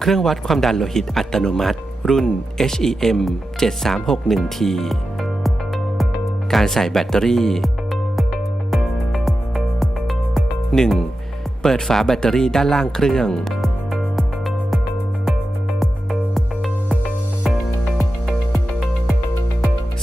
เครื่องวัดความดันโลหิตอัตโนมัติ รุ่น HEM 7361T การใส่แบตเตอรี่ 1. เปิดฝาแบตเตอรี่ด้านล่างเครื่อง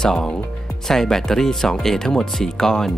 2. ใส่แบตเตอรี่ 2A ทั้งหมด 4 ก้อน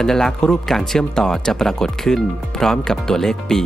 สัญลักษณ์รูปการเชื่อมต่อจะปรากฏขึ้น พร้อมกับตัวเลขปี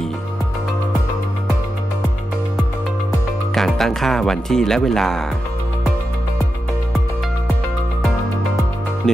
การตั้งค่าวันที่และเวลา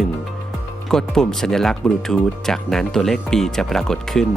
1. กดปุ่มสัญลักษณ์บลูทูธจากนั้นตัวเลขปีจะปรากฏขึ้น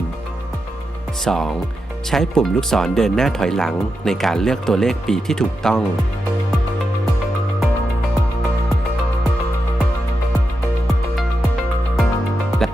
2. ใช้ปุ่มลูกศรเดินหน้าถอยหลังในการเลือกตัวเลขปีที่ถูกต้อง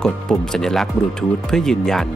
กดปุ่มสัญลักษณ์บลูทูธเพื่อยืนยัน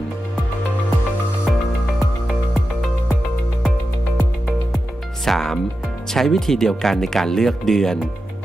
3. ใช้วิธีเดียวกันในการเลือกเดือน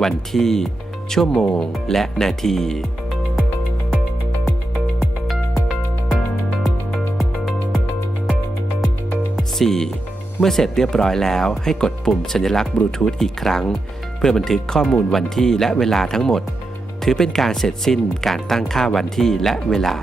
วันที่ ชั่วโมง และนาที 4. เมื่อเสร็จเรียบร้อยแล้วให้กดปุ่มสัญลักษณ์บลูทูธอีกครั้ง เพื่อบันทึกข้อมูลวันที่และเวลาทั้งหมด ถือเป็นการเสร็จสิ้นการตั้งค่าวันที่และเวลา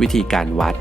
วิธีการวัด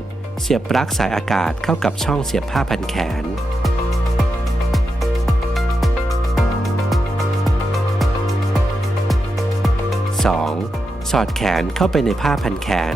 1. เสียบปลั๊กสายอากาศเข้ากับช่องเสียบผ้าพันแขน 2. สอดแขนเข้าไปในผ้าพันแขน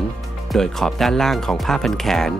โดยขอบด้านล่างของผ้าพันแขน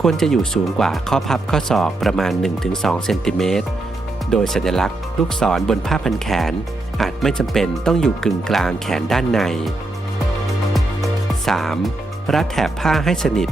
ควรจะอยู่สูงกว่าข้อพับข้อศอกประมาณ 1-2 เซนติเมตร โดยสัญลักษณ์ลูกศรบนผ้าพันแขน อาจไม่จำเป็นต้องอยู่กึ่งกลางแขนด้านใน 3. รัดแถบผ้าให้สนิท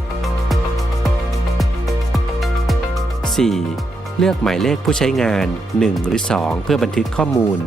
4. เลือกหมายเลขผู้ใช้งาน 1 หรือ 2 เพื่อบันทึกข้อมูล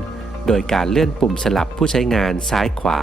โดยการเลื่อนปุ่มสลับผู้ใช้งานซ้ายขวา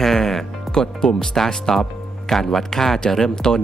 5. กดปุ่ม Start Stop การวัดค่าจะเริ่มต้น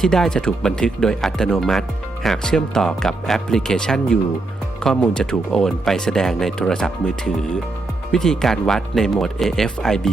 ที่ได้จะถูกบันทึกโดยอัตโนมัติ หากเชื่อมต่อกับแอปพลิเคชันอยู่ ข้อมูลจะถูกโอนไปแสดงในโทรศัพท์มือถือ วิธีการวัดในโหมด AFIB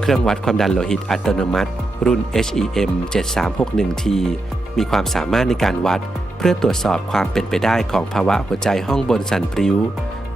เครื่องวัดความดันโลหิตอัตโนมัติ รุ่น HEM 7361T มีความสามารถในการวัด เพื่อตรวจสอบความเป็นไปได้ของภาวะหัวใจห้องบนสั่นพริ้ว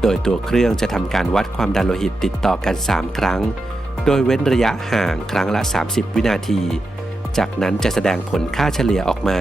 โดยตัวเครื่องจะทำการวัดความดันโลหิตติดต่อกัน 3 ครั้ง โดยเว้นระยะห่างครั้งละ 30 วินาที จากนั้นจะแสดงผลค่าเฉลี่ยออกมา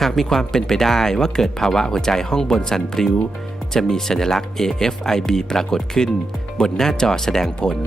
หากมีความเป็นไปได้ว่าเกิดภาวะหัวใจห้องบนสั่นพริ้ว จะมีสัญลักษณ์ AFIB ปรากฏขึ้น บนหน้าจอแสดงผล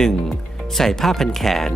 1. ใส่ผ้าพันแขน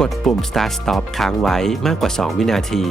กดปุ่ม Start Stop ค้างไว้มากกว่า 2 วินาที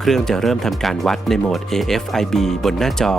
เครื่องจะเริ่มทำการวัดในโหมด AFIB บนหน้าจอ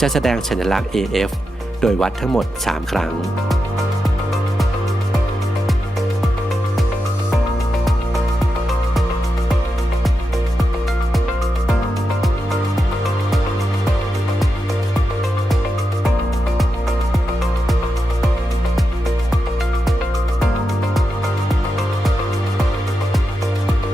จะแสดงสัญลักษณ์ AF โดยวัดทั้งหมด 3 ครั้ง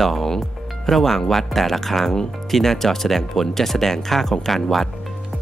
2. ระหว่างวัดแต่ละครั้งที่หน้าจอแสดงผลจะแสดงค่าของการวัด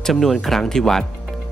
จำนวนครั้งที่วัด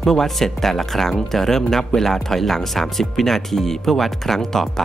เมื่อวัดเสร็จแต่ละครั้งจะเริ่มนับเวลาถอยหลัง 30 วินาที เพื่อวัดครั้งต่อไป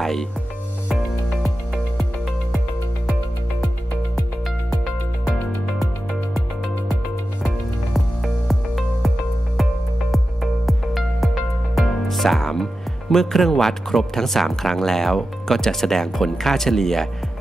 3. เมื่อเครื่องวัดครบทั้ง 3 ครั้งแล้ว ก็จะแสดงผลค่าเฉลี่ย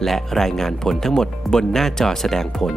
และรายงานผลทั้งหมดบนหน้าจอแสดงผล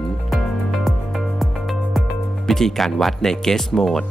วิธีการวัดใน Guest Mode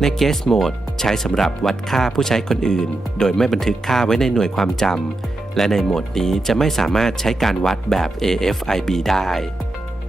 ใน Guest Mode ใช้สำหรับวัดค่าผู้ใช้คนอื่น โดยไม่บันทึกค่าไว้ในหน่วยความจำและในโหมดนี้จะไม่สามารถใช้การวัดแบบ AFIB ได้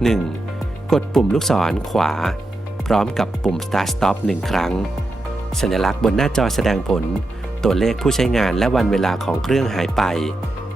1. กดปุ่มลูกศรขวา พร้อมกับปุ่ม Start Stop 1 ครั้ง สัญลักษณ์บนหน้าจอแสดงผล ตัวเลขผู้ใช้งานและวันเวลาของเครื่องหายไป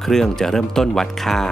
เครื่องจะเริ่มต้นวัดค่า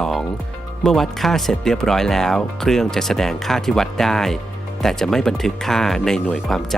2. เมื่อวัดค่าเสร็จเรียบร้อยแล้ว เครื่องจะแสดงค่าที่วัดได้ แต่จะไม่บันทึกค่าในหน่วยความจ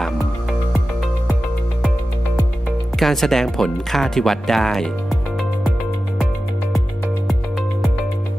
ำ การแสดงผลค่าที่วัดได้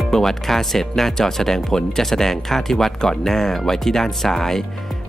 เมื่อวัดค่าเสร็จหน้าจอแสดงผลจะแสดงค่าที่วัดก่อนหน้าไว้ที่ด้านซ้าย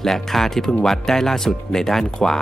และค่าที่เพิ่งวัดได้ล่าสุดในด้านขวา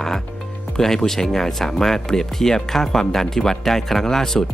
เพื่อให้ผู้ใช้งานสามารถเปรียบเทียบค่าความดันที่วัดได้ครั้งล่าสุด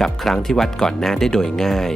กับครั้งที่วัดก่อนหน้าได้โดยง่าย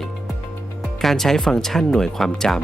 การใช้ฟังก์ชันหน่วยความจำ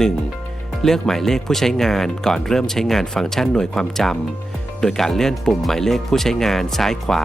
1. เลือกหมายเลขผู้ใช้งานก่อนเริ่มใช้งานฟังก์ชันหน่วยความจำ โดยการเลื่อนปุ่มหมายเลขผู้ใช้งานซ้ายขวา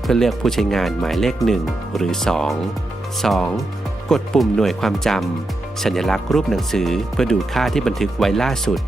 เพื่อเลือกผู้ใช้งานหมายเลข 1 หรือ 2 2. กดปุ่มหน่วยความจำ สัญลักษณ์รูปหนังสือเพื่อดูค่าที่บันทึกไว้ล่าสุด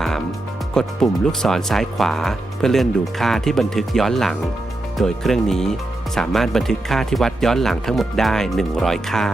3. กดปุ่มลูกศรซ้ายขวา เพื่อเลื่อนดูค่าที่บันทึกย้อนหลัง โดยเครื่องนี้สามารถบันทึกค่าที่วัดย้อนหลังทั้งหมดได้ 100 ค่า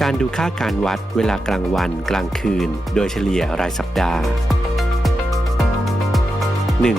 การดูค่าการวัดเวลากลางวันกลางคืน โดยเฉลี่ยรายสัปดาห์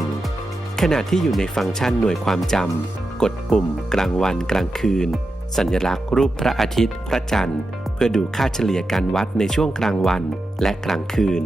1. ขณะที่อยู่ในฟังก์ชันหน่วยความจำกดปุ่มกลางวันกลางคืน สัญลักษณ์รูปพระอาทิตย์ พระจันทร์ เพื่อดูค่าเฉลี่ยการวัดในช่วงกลางวันและกลางคืน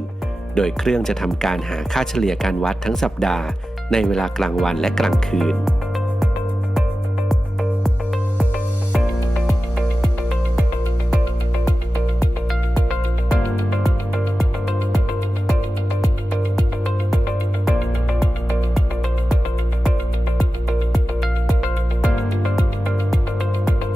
โดยเครื่องจะทำการหาค่าเฉลี่ยการวัดทั้งสัปดาห์ ในเวลากลางวันและกลางคืน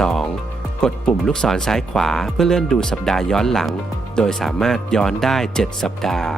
2. กดปุ่มลูกศรซ้ายขวาเพื่อเลื่อนดูสัปดาห์ย้อนหลัง โดยสามารถย้อนได้ 7 สัปดาห์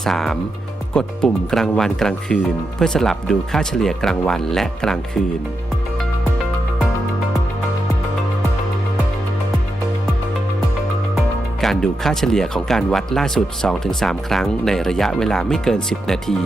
3. กดปุ่มกลางวันกลางคืน เพื่อสลับดูค่าเฉลี่ยกลางวันและกลางคืน การดูค่าเฉลี่ยของการวัดล่าสุด 2-3 ครั้งในระยะเวลาไม่เกิน 10 นาที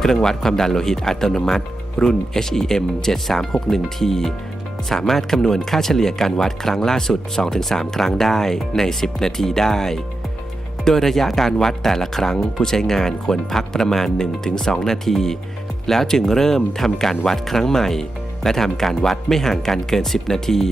เครื่องวัดความดันโลหิตอัตโนมัติ รุ่น HEM 7361T สามารถคำนวณค่าเฉลี่ยการวัดครั้งล่าสุด 2-3 ครั้งได้ใน 10 นาทีได้ โดยระยะการวัดแต่ละครั้งผู้ใช้งานควรพักประมาณ 1-2 นาที แล้วจึงเริ่มทำการวัดครั้งใหม่ และทำการวัดไม่ห่างกันเกิน 10 นาที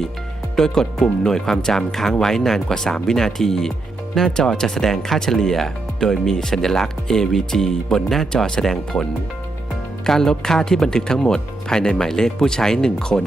โดยกดปุ่มหน่วยความจำค้างไว้นานกว่า 3 วินาที หน้าจอจะแสดงค่าเฉลี่ย โดยมีสัญลักษณ์ AVG บนหน้าจอแสดงผล การลบค่าที่บันทึกทั้งหมด ภายในหมายเลขผู้ใช้ 1 คน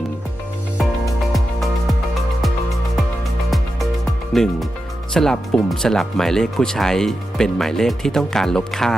1. สลับปุ่มสลับหมายเลขผู้ใช้ เป็นหมายเลขที่ต้องการลบค่า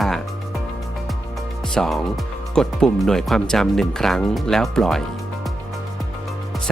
2. กดปุ่มหน่วยความจำหนึ่งครั้งแล้วปล่อย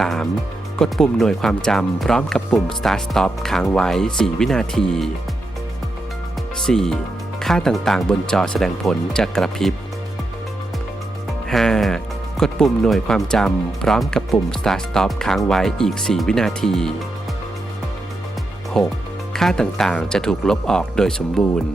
3. กดปุ่มหน่วยความจำพร้อมกับปุ่ม Start Stop ค้างไว้ 4 วินาที 4. ค่าต่างๆ บนจอแสดงผลจะกระพริบ 5. กดปุ่มหน่วยความจำพร้อมกับปุ่ม Start Stop ค้างไว้อีก 4 วินาที 6. ค่าต่างๆ จะถูกลบออกโดยสมบูรณ์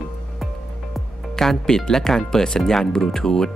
การปิดและการเปิดสัญญาณบลูทูธ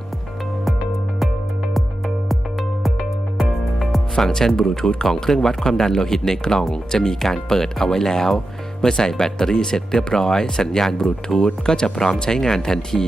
ฟังก์ชันบลูทูธของเครื่องวัดความดันโลหิตในกล่อง จะมีการเปิดเอาไว้แล้ว เมื่อใส่แบตเตอรี่เสร็จเรียบร้อย สัญญาณบลูทูธก็จะพร้อมใช้งานทันที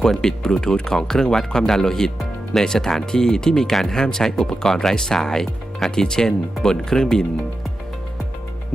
ควรปิดบลูทูธของเครื่องวัดความดันโลหิต ในสถานที่ที่มีการห้ามใช้อุปกรณ์ไร้สาย อาทิเช่น บนเครื่องบิน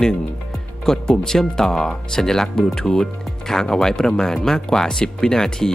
1. กดปุ่มเชื่อมต่อ สัญลักษณ์บลูทูธค้างเอาไว้ประมาณมากกว่า 10 วินาที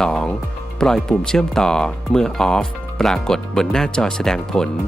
2. ปล่อยปุ่มเชื่อมต่อเมื่อออฟปรากฏบนหน้าจอแสดงผล 3.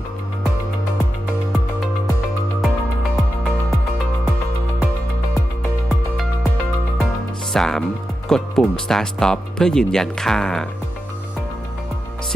กดปุ่ม Start Stop เพื่อยืนยันค่า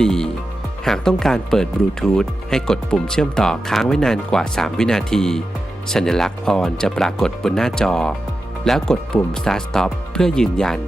4. หากต้องการเปิดบลูทูธให้กดปุ่มเชื่อมต่อค้างไว้นานกว่า 3 วินาที สัญลักษณ์ On จะปรากฏบนหน้าจอ แล้วกดปุ่ม Start Stop เพื่อยืนยัน